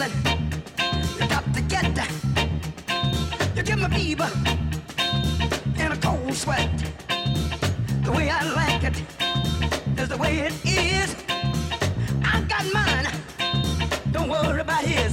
feeling. You got to get that. You give me fever and a cold sweat. The way I like it is the way it is. I got mine. Don't worry about his.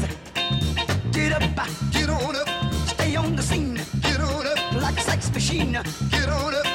Get up, uh, get on up. Stay on the scene. Get on up like a sex machine. Get on up.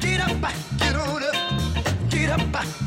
Get up, uh, get on up. Get up. Uh,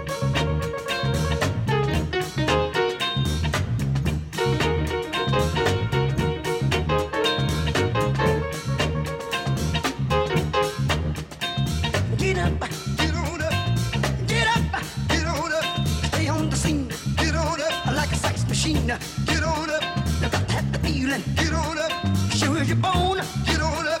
your bone, get on up,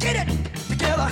get it together,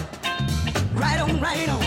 right on, right on.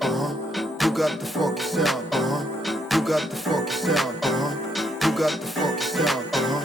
Sound? Uh huh. Who got the funky sound? Uh huh. Who got the funky sound? Uh huh. Who got the funky sound? Uh huh.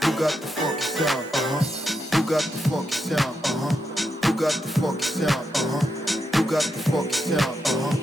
Who got the funky sound? Uh huh. Who got the funky sound? Uh huh. Who got the funky sound? Uh huh. Who got the funky sound? Uh huh.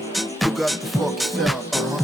Who got the funky sound? Uh huh.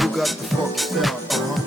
Who got the funky sound? Uh huh.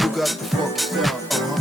Who got the funky sound? Uh huh.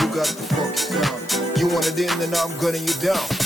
Who got the funky sound? You want it in, then I'm gunning you down.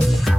Thank you.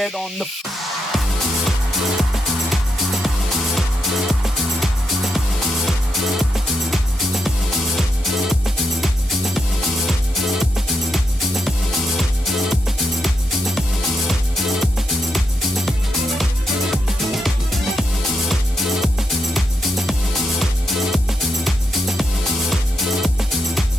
Get on the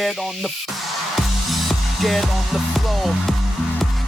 Get on the get on the floor.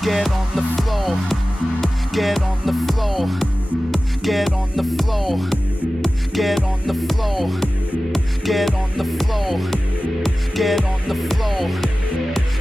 Get on the floor. Get on the floor. Get on the floor. Get on the floor. Get on the floor. Get on the floor.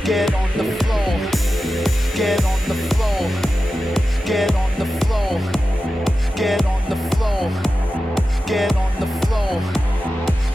Get on the floor. Get on the floor. Get on the floor. Get on the floor. Get on the floor.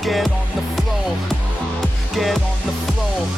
Get on the floor. Get on the floor.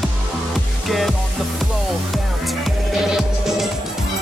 Get on the floor. Bounce.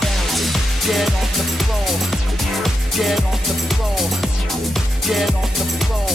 Bounce. Get on the floor. Get on the floor. Get on the floor.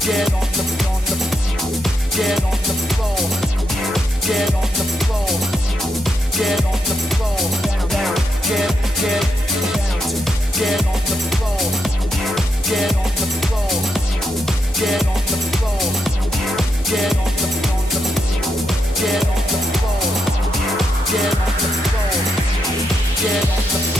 Get on the on the get on the floor. Get on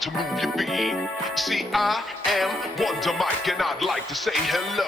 to move your feet. See, I am Wonder Mike, and I'd like to say hello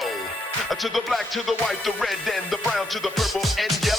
to the black, to the white, the red, and the brown, to the purple and yellow.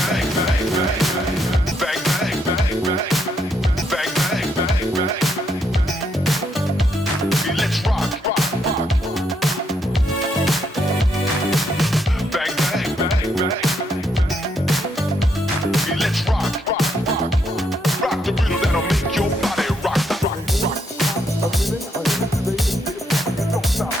Southside.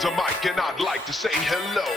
To Mike, and I'd like to say hello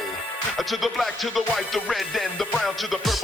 uh, to the black, to the white, the red, and the brown, to the purple.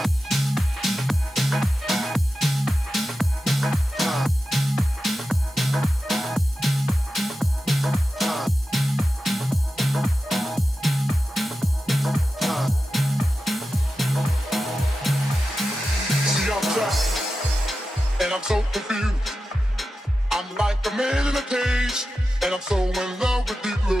like a man in a cage, and I'm so in love with you.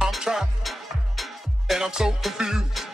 I'm trapped, and I'm so confused.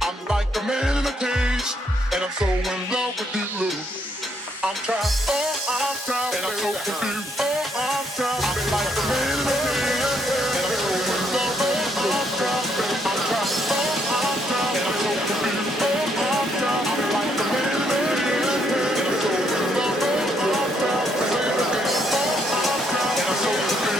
I'm like a man in a cage, and I'm so in love with you. I'm trapped, oh I'm trapped, and I'm so confused. Oh I'm trapped, I'm like a man in a cage.